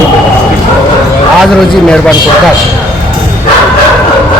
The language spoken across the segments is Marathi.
आज आज रोजी मेहरबान कोर्टात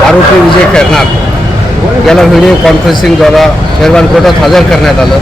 आरोपी विजय करणार याला व्हिडिओ कॉन्फरन्सिंगद्वारा मेहरबान कोर्टात हजर करण्यात आलं.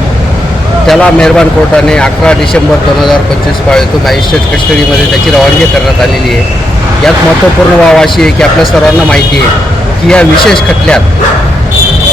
त्याला मेहरबान कोर्टाने अकरा डिसेंबर दोन हजार पंचवीस पाळतो मॅजिस्ट्रेट कस्टडीमध्ये त्याची रवानगी करण्यात आलेली आहे. यात महत्त्वपूर्ण बाब अशी आहे की आपल्या सर्वांना माहिती आहे की या विशेष खटल्यात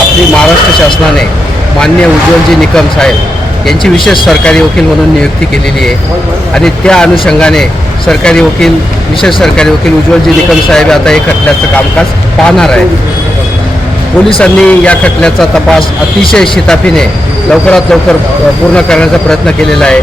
आपली महाराष्ट्र शासनाने मान्य उज्ज्वलजी निकम साहेब यांची विशेष सरकारी वकील म्हणून नियुक्ती केलेली आहे. आणि त्या अनुषंगाने सरकारी वकील विशेष सरकारी वकील उज्ज्वलजी निकम साहेब आता हे खटल्याचं कामकाज पाहणार आहेत. पोलिसांनी या खटल्याचा तपास अतिशय शिताफीने लवकरात लवकर पूर्ण करण्याचा प्रयत्न केलेला आहे.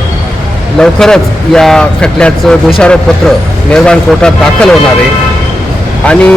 लवकरच या खटल्याचं दोषारोपपत्र मेहरबान कोर्टात दाखल होणार आहे. आणि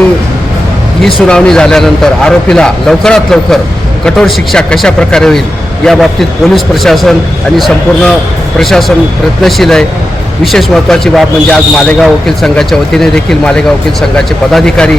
ही सुनावणी झाल्यानंतर आरोपीला लवकरात लवकर कठोर शिक्षा कशा प्रकारे होईल या बाबतीत पोलीस प्रशासन आणि संपूर्ण प्रशासन प्रयत्नशील आहे. विशेष महत्त्वाची बाब म्हणजे आज मालेगाव वकील संघाच्या वतीने देखील मालेगाव वकील संघाचे पदाधिकारी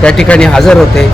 त्या ठिकाणी हजर होते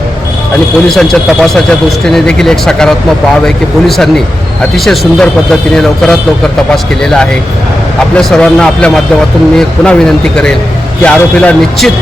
आणि पोलिसांच्या तपासाच्या दृष्टीने देखील एक सकारात्मक बाब आहे की पोलिसांनी अतिशय सुंदर पद्धतीने लवकरात लवकर तपास केलेला आहे. आपल्या सर्वांना आपल्या माध्यमातून मी पुन्हा विनंती करेल की आरोपीला निश्चित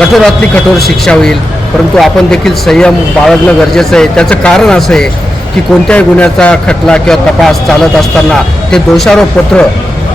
कठोरातली कठोर शिक्षा होईल परंतु आपण देखील संयम बाळगणं गरजेचं आहे. त्याचं कारण असं आहे की कोणत्याही गुन्ह्याचा खटला किंवा तपास चालत असताना ते दोषारोपपत्र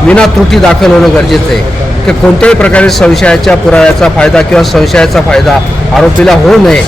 विना त्रुटी दाखल होणं गरजेचं आहे. की कोणत्याही प्रकारे संशयाच्या पुराव्याचा फायदा किंवा संशयाचा फायदा आरोपीला होऊ नये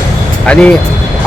आणि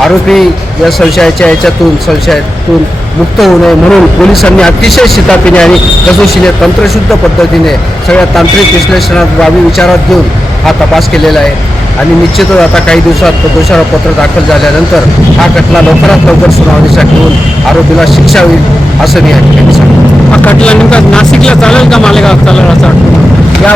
आरोपी या संशयाच्या याच्यातून संशयातून मुक्त होऊ नये म्हणून पोलिसांनी अतिशय शितापीने आणि कसोशीने तंत्रशुद्ध पद्धतीने सगळ्या तांत्रिक विश्लेषणात बाबी विचारात घेऊन हा तपास केलेला आहे. आणि निश्चितच आता काही दिवसात दोषारोपपत्र दाखल झाल्यानंतर हा खटला लवकरात लवकर सुनावणीसाठी होऊन आरोपीला शिक्षा होईल असं मी या ठिकाणी सांगतो. हा खटला नेमका नाशिकला चालेल का मालेगाव चालेल असं या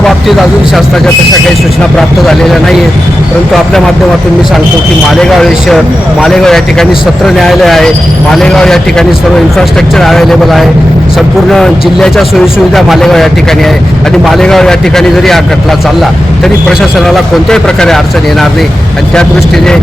बाबतीत अजून शासनाच्या तशा काही सूचना प्राप्त झालेल्या नाही आहेत परंतु आपल्या माध्यमातून मी सांगतो की मालेगाव हे शहर मालेगाव या ठिकाणी सत्र न्यायालय आहे मालेगाव या ठिकाणी सर्व इन्फ्रास्ट्रक्चर अवेलेबल आहे. संपूर्ण जिल्ह्याच्या सोयीसुविधा मालेगाव या ठिकाणी आहे. आणि मालेगाव या ठिकाणी जरी हा खटला चालला तरी प्रशासनाला कोणत्याही प्रकारे अडचण येणार नाही. आणि त्या दृष्टीने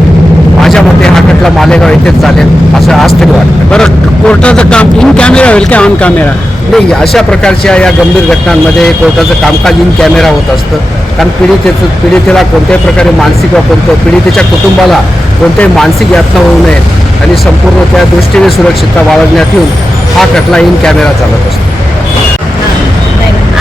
माझ्या मते हा खटला मालेगाव येथेच चालेल असं आज तरी वाटतं. बरं कोर्टाचं काम इन कॅमेरा होईल का ऑन कॅमेरा? नाही अशा प्रकारच्या या गंभीर घटनांमध्ये कोर्टाचं कामकाज इन कॅमेरा होत असतं. कारण पीडितेचं पीडितेला कोणत्याही प्रकारे मानसिक वा कोणत्या पीडितेच्या कुटुंबाला कोणत्याही मानसिक यातना होऊ नये. आणि संपूर्ण त्या दृष्टीने सुरक्षितता बाळगण्यात येऊन हा खटला इन कॅमेरा चालत असतो.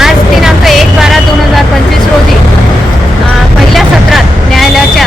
आज दिनांक एक बारा दोन हजार पंचवीस रोजी पहिल्या सत्रात न्यायालयाच्या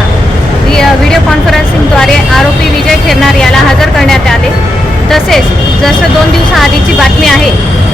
वि- व्हिडिओ कॉन्फरन्सिंगद्वारे आरोपी विजय खेरणार याला हजर करण्यात आले. तसेच जसं दोन दिवसाआधीची बातमी आहे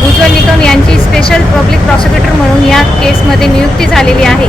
उज्ज्वल निकम यांची स्पेशल पब्लिक प्रॉसिक्युटर म्हणून या केसमध्ये नियुक्ती झालेली आहे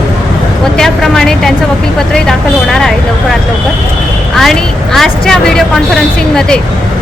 व त्याप्रमाणे त्यांचं वकीलपत्रही दाखल होणार आहे लवकरात लवकर. आणि आजच्या व्हिडिओ कॉन्फरन्सिंगमध्ये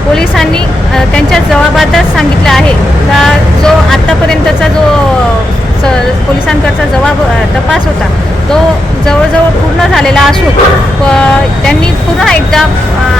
पोलिसांनी त्यांच्या जबाबातच सांगितलं आहे. का जो आत्तापर्यंतचा जो स पोलिसांकडचा जबाब तपास होता तो जवळजवळ पूर्ण झालेला असून प- त्यांनी पुन्हा एकदा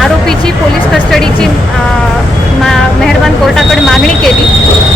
आरोपीची पोलीस कस्टडीची मा- मेहरबान कोर्टाकडे मागणी केली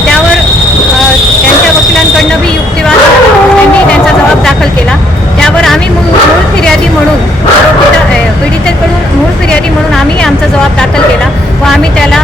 त्यावर अ, त्यांच्या वकिलांकडनं बी युक्तिवाद झाला. त्यांनी त्यांचा जबाब दाखल केला त्यावर आम्ही मूळ मूळ फिर्यादी म्हणून आरोपित अ, पीडितेकडून मूळ फिर्यादी म्हणून आम्ही आमचा जबाब दाखल केला व आम्ही त्याला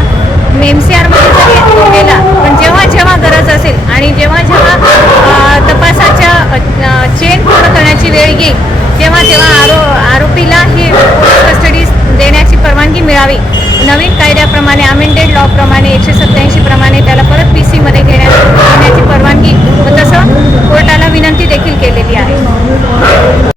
एम सी आरमध्ये जरी तो केला पण जेव्हा जेव्हा गरज असेल आणि जेव्हा जेव्हा अ, तपासाच्या चेन पूर्ण करण्याची वेळ येईल तेव्हा तेव्हा आरो आरोपीला ही पोलीस कस्टडी देण्याची परवानगी मिळावी. नवीन कायद्याप्रमाणे अमेंडेड लॉप्रमाणे एकशे सत्याऐंशी प्रमाणे त्याला परत पी सीमध्ये घेण्यात घेण्याची परवानगी व तसं कोर्टाला विनंती देखील केलेली आहे.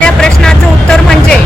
त्या प्रश्नाचं उत्तर म्हणजे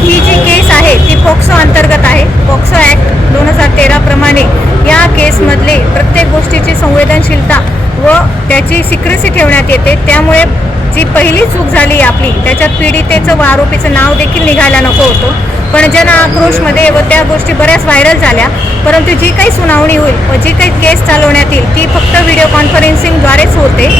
ही जी केस आहे ती पोक्सो अंतर्गत आहे. पोक्सो ॲक्ट दोन हजार तेराप्रमाणे या केसमधले प्रत्येक गोष्टीची संवेदनशीलता व त्याची सिक्रेसी ठेवण्यात येते. त्यामुळे जी पहिली चूक झाली आपली त्याच्यात पीडितेचं व आरोपीचं नाव देखील निघायला नको होतं. पण जन आक्रोशमध्ये व त्या गोष्टी बऱ्याच व्हायरल झाल्या परंतु जी काही सुनावणी होईल व जी काही केस चालवण्यात येईल ती फक्त व्हिडिओ कॉन्फरन्सिंगद्वारेच होते.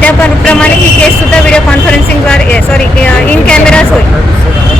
त्याप्रमाणे ही केससुद्धा व्हिडिओ कॉन्फरन्सिंगद्वारे सॉरी इन कॅमेराच होईल.